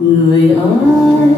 người ơi,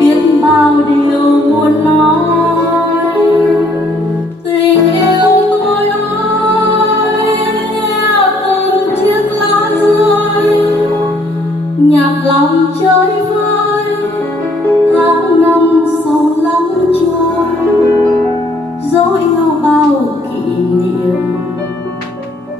biết bao điều muốn nói. Tình yêu tôi ơi từng chiếc lá rơi. Nhạt lòng chơi vơi, tháng năm sâu lắng trôi. Dấu yêu bao kỷ niệm,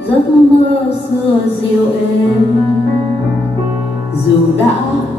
giấc mơ xưa dịu êm.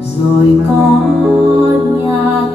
rồi có nhạc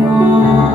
nhòa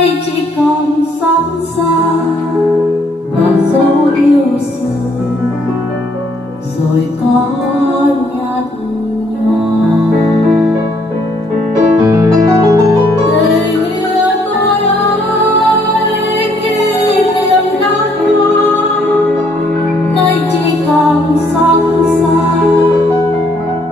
đây chỉ còn xót xa và dấu yêu xưa rồi có nhạt nhòa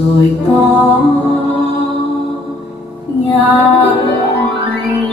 rồi có nhạc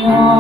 hoa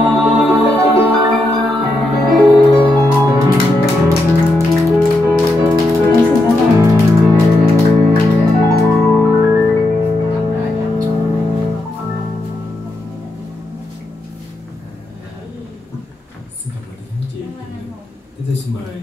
Tiếp theo xin mời anh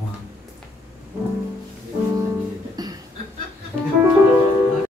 Hoàng.